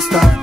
Stop.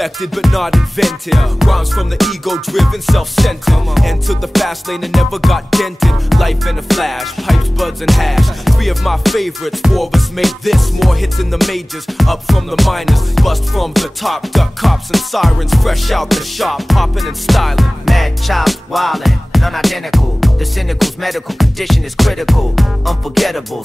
Perfected but not invented. Rhymes from the ego driven, self centered. Entered the fast lane and never got dented. Life in a flash, pipes, buds, and hash. Three of my favorites, four of us made this. More hits in the majors, up from the minors. Bust from the top, duck cops and sirens. Fresh out the shop, popping and styling. Mad chops, wildin', non-identical. The cynical's medical condition is critical, unforgettable.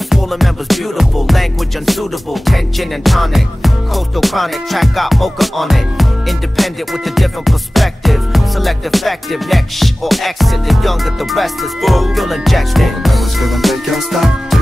Swollen members beautiful, language unsuitable. Tension and tonic, coastal chronic. Track got Moka Only. Independent with a different perspective. Select effective, next or exit. The young at the restless, fuel injected. Remember's gonna make y'all stop.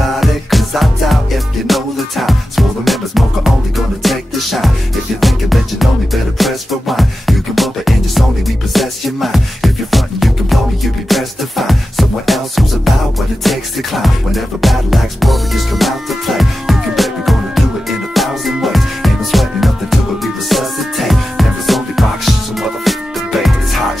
Press. You can bump it and just only repossess your mind. If you're frontin', you can blow me, you'll be pressed to find someone else who's about what it takes to climb. Whenever battle axe warriors come out to play, you can bet we're gonna do it in a thousand ways. Ain't no sweating nothing to it, we resuscitate. Never's only rock shit, so motherfucker debate. It's hot.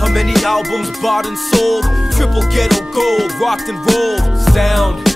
How many albums bought and sold? Triple ghetto gold, rocked and rolled. Sound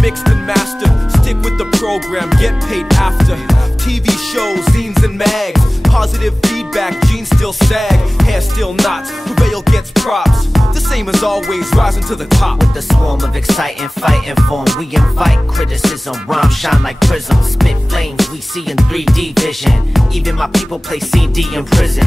mixed and mastered. Stick with the program, get paid after. TV shows, zines and mags. Positive feedback, jeans still sag, hair still knots. Prevail gets props. The same as always, rising to the top. With the swarm of exciting fighting form. We invite criticism. Rhyme shine like prisms. Spit flames we see in 3D vision. Even my people play CD in prison.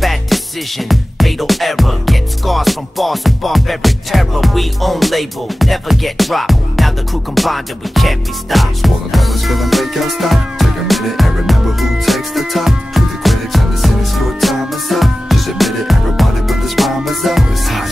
Bad decision, fatal error. Get scars from bars of barbaric terror. We own label, never get dropped. Now the crew combined and we can't be stopped. Members gonna make y'all stop. Take a minute and remember who takes the top. To the critics and the cynics, your time is up. Just admit it and it when this rhyme is out. It's hot.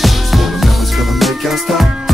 Members gonna make y'all stop.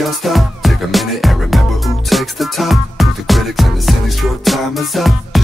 Y'all stop. Take a minute and remember who takes the top. To the critics and the cynics, your time is up.